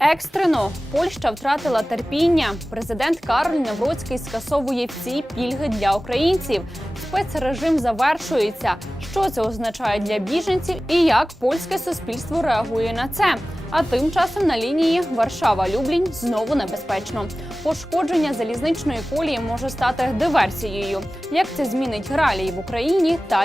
Екстрено Польща втратила терпіння. Президент Кароль Навроцький скасовує всі пільги для українців. Спецрежим завершується. Що це означає для біженців і як польське суспільство реагує на це? А тим часом на лінії Варшава-Люблінь знову небезпечно. Пошкодження залізничної колії може стати диверсією. Як це змінить реалії в Україні та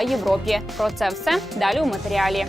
Європі? Про це все далі у матеріалі.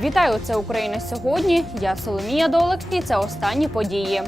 Вітаю, це Україна сьогодні. Я Соломія Долик, і це останні події.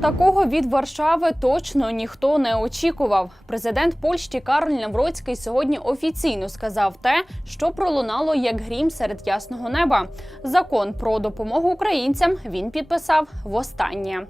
Такого від Варшави точно ніхто не очікував. Президент Польщі Кароль Навроцький сьогодні офіційно сказав те, що пролунало як грім серед ясного неба. Закон про допомогу українцям він підписав востаннє.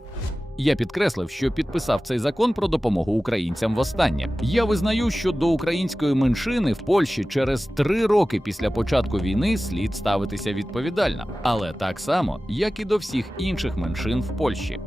Я підкреслив, що підписав цей закон про допомогу українцям востаннє. Я визнаю, що до української меншини в Польщі через три роки після початку війни слід ставитися відповідально, але так само, як і до всіх інших меншин в Польщі.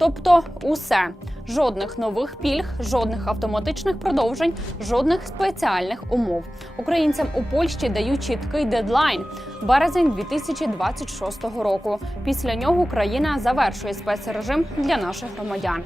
Тобто, усе жодних нових пільг, жодних автоматичних продовжень, жодних спеціальних умов. Українцям у Польщі дають чіткий дедлайн березень 2026 року. Після нього країна завершує спецрежим для наших громадян.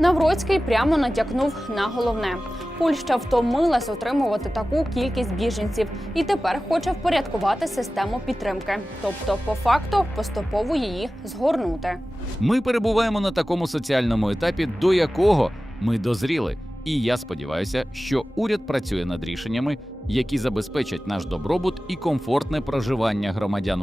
Навроцький прямо натякнув на головне. Польща втомилась отримувати таку кількість біженців і тепер хоче впорядкувати систему підтримки, тобто, по факту, поступово її згорнути. Ми перебуваємо на такому соціальному етапі, до якого ми дозріли. І я сподіваюся, що уряд працює над рішеннями, які забезпечать наш добробут і комфортне проживання громадян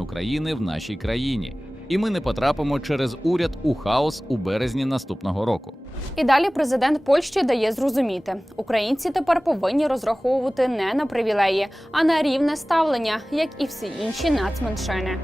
України в нашій країні. І ми не потрапимо через уряд у хаос у березні наступного року. І далі президент Польщі дає зрозуміти, українці тепер повинні розраховувати не на привілеї, а на рівне ставлення, як і всі інші нацменшини.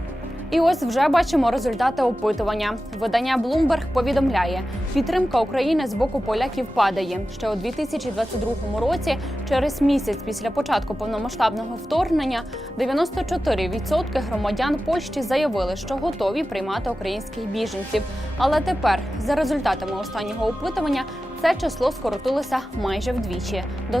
І ось вже бачимо результати опитування. Видання Bloomberg повідомляє, підтримка України з боку поляків падає. Ще у 2022 році, через місяць після початку повномасштабного вторгнення, 94% громадян Польщі заявили, що готові приймати українських біженців. Але тепер, за результатами останнього опитування, це число скоротилося майже вдвічі до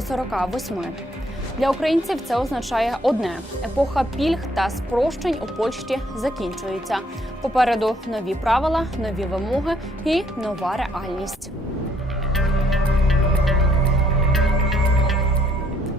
48. Для українців це означає одне: епоха пільг та спрощень у Польщі закінчується. Попереду нові правила, нові вимоги і нова реальність.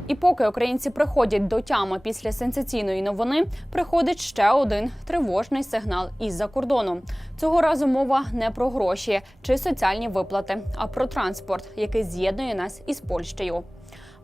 І поки українці приходять до тями після сенсаційної новини, приходить ще один тривожний сигнал із-за кордону. Цього разу мова не про гроші чи соціальні виплати, а про транспорт, який з'єднує нас із Польщею.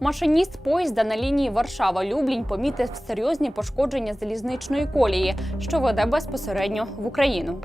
Машиніст поїзда на лінії Варшава-Люблінь помітив серйозні пошкодження залізничної колії, що веде безпосередньо в Україну.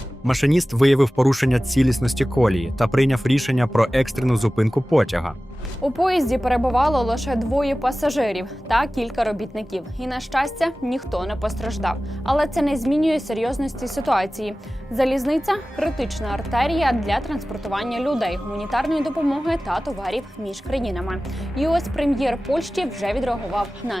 Машиніст виявив порушення цілісності колії та прийняв рішення про екстрену зупинку потяга. У поїзді перебувало лише двоє пасажирів та кілька робітників. І на щастя, ніхто не постраждав. Але це не змінює серйозності ситуації. Залізниця критична артерія для транспортування людей, гуманітарної допомоги та товарів між країнами. І ось прем'єр Польщі вже відреагував на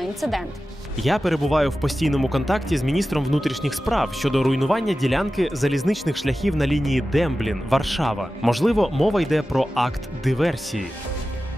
інцидент. Я перебуваю в постійному контакті з міністром внутрішніх справ щодо руйнування ділянки залізничних шляхів на лінії Демблін Варшава. Можливо, мова йде про акт диверсії.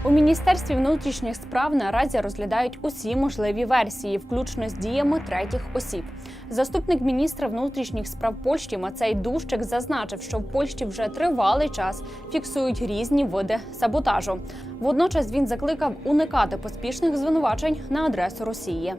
У міністерстві внутрішніх справ наразі розглядають усі можливі версії, включно з діями третіх осіб. Заступник міністра внутрішніх справ Польщі Мацей Дущик зазначив, що в Польщі вже тривалий час фіксують різні види саботажу. Водночас він закликав уникати поспішних звинувачень на адресу Росії.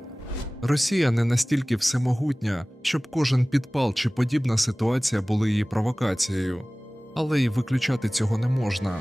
Росія не настільки всемогутня, щоб кожен підпал чи подібна ситуація були її провокацією, але й виключати цього не можна.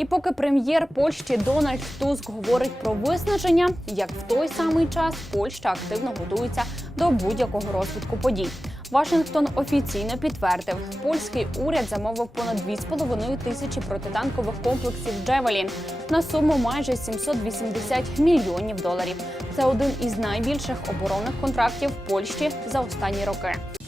І поки прем'єр Польщі Дональд Туск говорить про виснаження, як в той самий час Польща активно готується до будь-якого розвитку подій. Вашингтон офіційно підтвердив, польський уряд замовив понад 2,5 тисячі протитанкових комплексів Джевелін на суму майже 780 мільйонів доларів. Це один із найбільших оборонних контрактів Польщі за останні роки.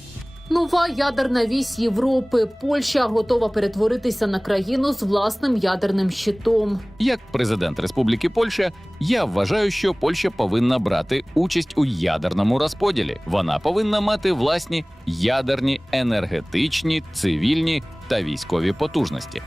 Нова ядерна вісь Європи. Польща готова перетворитися на країну з власним ядерним щитом. Як президент Республіки Польща, я вважаю, що Польща повинна брати участь у ядерному розподілі. Вона повинна мати власні ядерні, енергетичні, цивільні та військові потужності.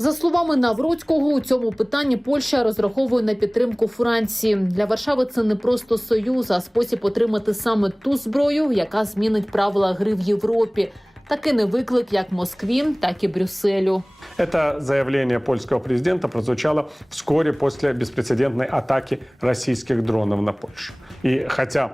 За словами Навроцького, у цьому питанні Польща розраховує на підтримку Франції. Для Варшави це не просто союз, а спосіб отримати саме ту зброю, яка змінить правила гри в Європі. Таки не виклик як Москві, так і Брюсселю. Это заявление польского президента прозвучало вскоре после беспрецедентной атаки российских дронов на Польшу. И хотя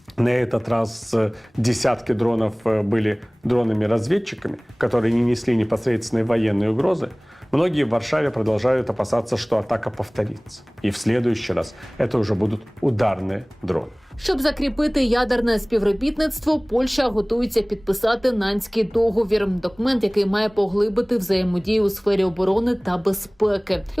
на этот раз э, десятки дронов э, были дронами-разведчиками, которые не несли непосредственной военной угрозы, многие в Варшаве продолжают опасаться, что атака повторится. И в следующий раз это уже будут ударные дроны. Щоб закріпити ядерне співробітництво, Польща готується підписати нанський договір. Документ, який має поглибити взаємодію у сфері оборони та безпеки. І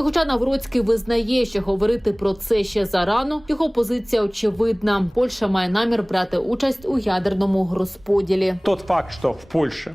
хоча Навроцький визнає, що говорити про це ще зарано, його позиція очевидна. Польща має намір брати участь у ядерному розподілі. Тот факт, что в Польше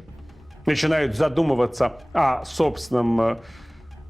начинают задумываться о собственном э,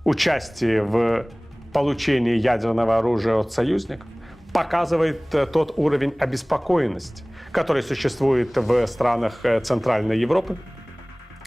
участии в получении ядерного оружия от союзников, показывает э, тот уровень обеспокоенности, который существует в странах э, Центральной Европы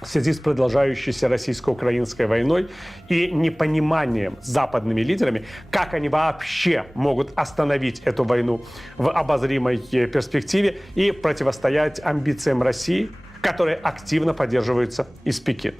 в связи с продолжающейся российско-украинской войной и непониманием западными лидерами, как они вообще могут остановить эту войну в обозримой э, перспективе и противостоять амбициям России, которые активно поддерживаются из Пекина.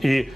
И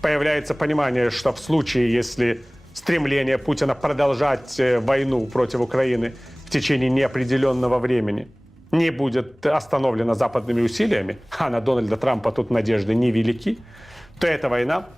появляется понимание, что в случае, если стремление Путина продолжать э, войну против Украины в течение неопределенного времени. Не будет остановлено западными усилиями, а на Дональда Трампа тут надежды невелики, то эта война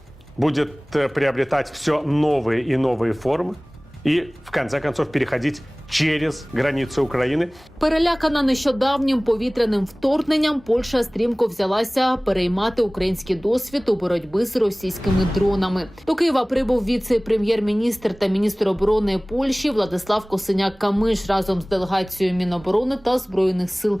будет э, приобретать все новые и новые формы и, в конце концов, переходить через границы Украины Перелякана нещодавнім повітряним вторгненням, Польща стрімко взялася переймати український досвід у боротьбі з російськими дронами. До Києва прибув віце-прем'єр-міністр та міністр оборони Польщі Владислав Косиняк Камиш разом з делегацією Міноборони та збройних сил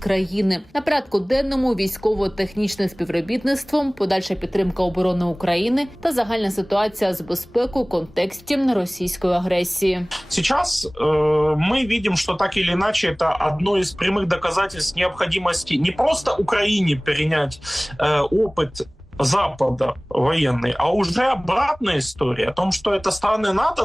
країни. На порядку денному військово-технічне співробітництво, подальша підтримка оборони України та загальна ситуація з безпекою в контексті російської агресії. Сейчас э, мы видим, что так или иначе это одно из прямых доказательств необходимости не просто Украине перенять э, опыт Запада военный, а уже обратная история о том, что это страны НАТО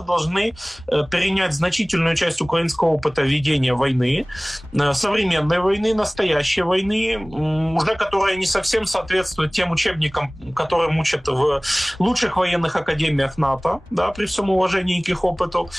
должны э, перенять значительную часть украинского опыта ведения войны, э, современной войны, настоящей войны, м, уже которая не совсем соответствует тем учебникам, которые учат в лучших военных академиях НАТО, да, при всем уважении к их опыту.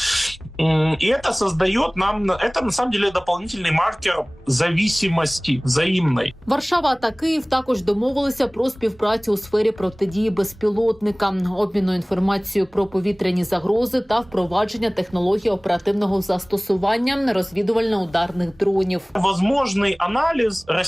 М, И это создает нам, это на самом деле дополнительный маркер зависимости взаимной. Варшава та Київ також домовилися про співпрацю у сфері протидії безпілотникам, обміну інформацією про повітряні загрози та впровадження технологій оперативного застосування розвідувально-ударних дронів. Возможний аналіз э,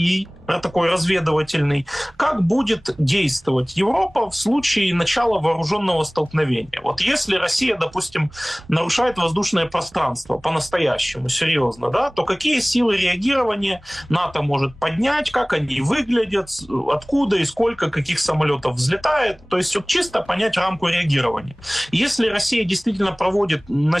такой разведывательный, как будет действовать Европа в случае начала вооруженного столкновения. Вот если Россия, допустим, нарушает воздушное пространство по-настоящему, серьезно, да, то какие силы реагирования НАТО может поднять, как они выглядят, откуда и сколько каких самолетов взлетает, то есть вот чисто понять рамку реагирования. Если Россия действительно проводит на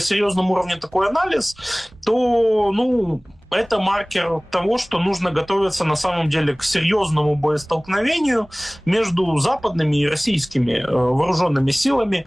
серьезном уровне такой анализ, то, ну, это маркер того, что нужно готовиться на самом деле к серьезному боестолкновению между западными и российскими э, вооруженными силами,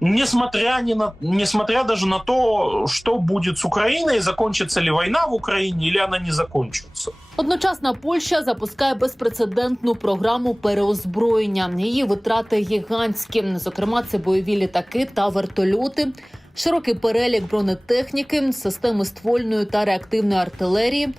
несмотря, ни на, несмотря даже на то, что будет с Украиной, закончится ли война в Украине или она не закончится. Одночасно Польща запускає безпрецедентну програму переозброєння. Її витрати гігантські. Зокрема, це бойові літаки та вертольоти. Широкий перелік бронетехніки, системи ствольної та реактивної артилерії,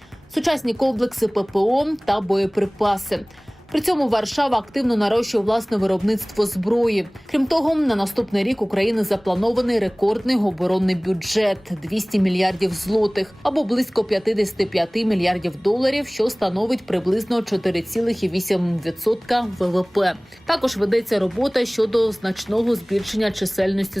сучасні комплекси ППО та боєприпаси. При цьому Варшава активно нарощує власне виробництво зброї. Крім того, на наступний рік України запланований рекордний оборонний бюджет 200 мільярдів злотих або близько 55 мільярдів доларів, що становить приблизно 4,8% ВВП. Також ведеться робота щодо значного збільшення чисельності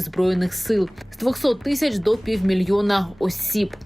збройних сил з 200 тисяч до півмільйона осіб.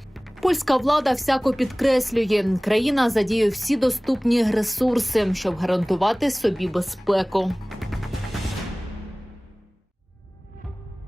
Польська влада всяко підкреслює, країна задіює всі доступні ресурси, щоб гарантувати собі безпеку.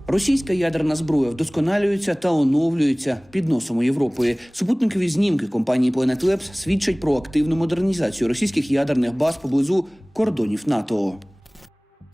Російська ядерна зброя вдосконалюється та оновлюється під носом Європи. Супутникові знімки компанії Planet Labs свідчать про активну модернізацію російських ядерних баз поблизу кордонів НАТО.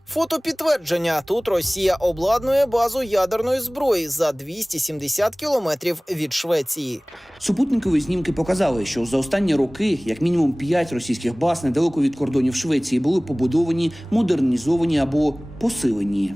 Фото підтвердження. Тут Росія обладнує базу ядерної зброї за 270 кілометрів від Швеції. Супутникові знімки показали, що за останні роки як мінімум п'ять російських баз недалеко від кордонів Швеції були побудовані, модернізовані або посилені.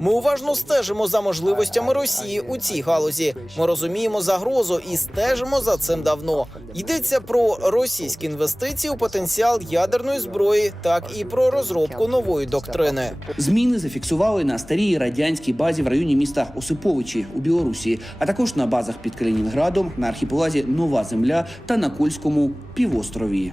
Ми уважно стежимо за можливостями Росії у цій галузі. Ми розуміємо загрозу і стежимо за цим давно. Йдеться про російські інвестиції у потенціал ядерної зброї, так і про розробку нової доктрини. Зміни зафіксували на старій радянській базі в районі міста Осиповичі у Білорусі, а також на базах під Калінінградом, на архіпелазі Нова Земля та на Кольському півострові.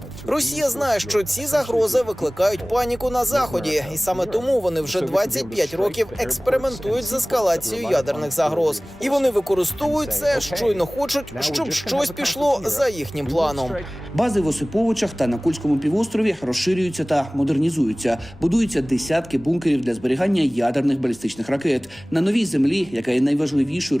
Росія знає, що ці загрози викликають паніку на заході, і саме тому вони вже 25 років експериментують з ескалацією ядерних загроз, і вони використовують це щойно хочуть, щоб щось пішло за їхнім планом. Бази в Осиповичах та на Кольському півострові розширюються та модернізуються. Будуються десятки бункерів для зберігання ядерних балістичних ракет. На новій землі, яка є найважливішою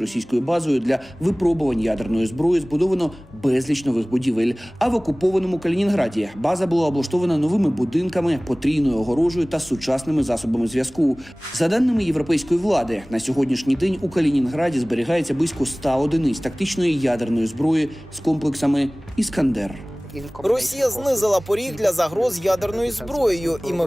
російською базою для випробувань ядерної зброї, збудовано безліч нових будівель. А в окупованому Калінінграді база була облаштована новими будинками, потрійною огорожею та сучасними засобами зв'язку. За даними європейської влади, на сьогоднішній день у Калінінграді зберігається близько 100 одиниць тактичної ядерної зброї з комплексами Іскандер. Росія знизила поріг для загроз ядерною зброєю, і ми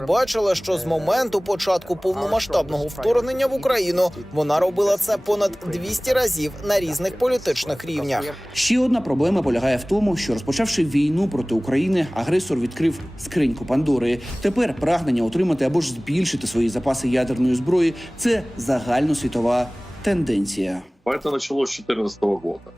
бачили, що з моменту початку повномасштабного вторгнення в Україну вона робила це понад 200 разів на різних політичних рівнях. Ще одна проблема полягає в тому, що розпочавши війну проти України, агресор відкрив скриньку Пандори. Тепер прагнення отримати або ж збільшити свої запаси ядерної зброї це загальносвітова тенденція. Это началось с 2014 года,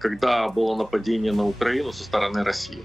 когда было нападение на Украину со стороны России.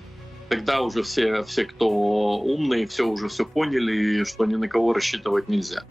Тогда уже все, все кто умные, все уже все поняли, что ни на кого рассчитывать нельзя.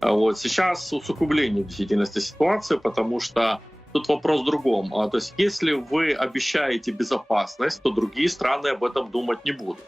А вот сейчас усугубление действительности ситуации, потому что тут вопрос в другом. А, То есть если вы обещаете безопасность, то другие страны об этом думать не будут.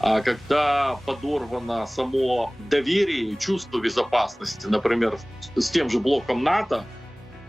А когда подорвано само доверие чувство безопасности, например, с тем же блоком НАТО,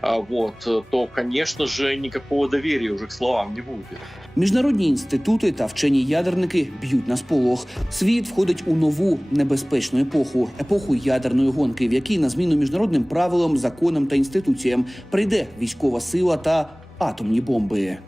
вот, то, конечно же, никакого доверия уже к словам не будет. Міжнародні інститути та вчені ядерники б'ють на сполох. Світ входить у нову небезпечну епоху епоху ядерної гонки, в якій на зміну міжнародним правилам, законам та інституціям прийде військова сила та атомні бомби.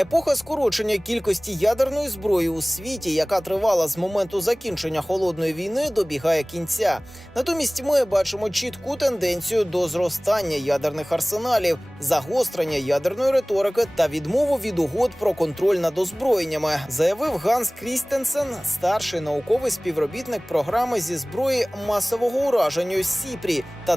Епоха скорочення кількості ядерної зброї у світі, яка тривала з моменту закінчення холодної війни, добігає кінця. Натомість ми бачимо чітку тенденцію до зростання ядерних арсеналів, загострення ядерної риторики та відмову від угод про контроль над озброєннями, заявив Ганс Крістенсен, старший науковий співробітник програми зі зброї масового ураження СІПРІ та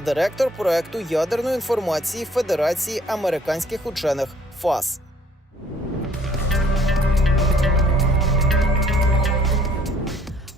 директор проекту ядерної інформації Федерації американських учених ФАС.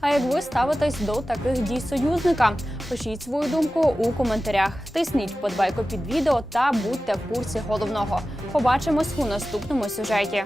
А як ви ставитесь до таких дій союзника? Пишіть свою думку у коментарях. Тисніть подбайку під відео та будьте в курсі головного. Побачимось у наступному сюжеті.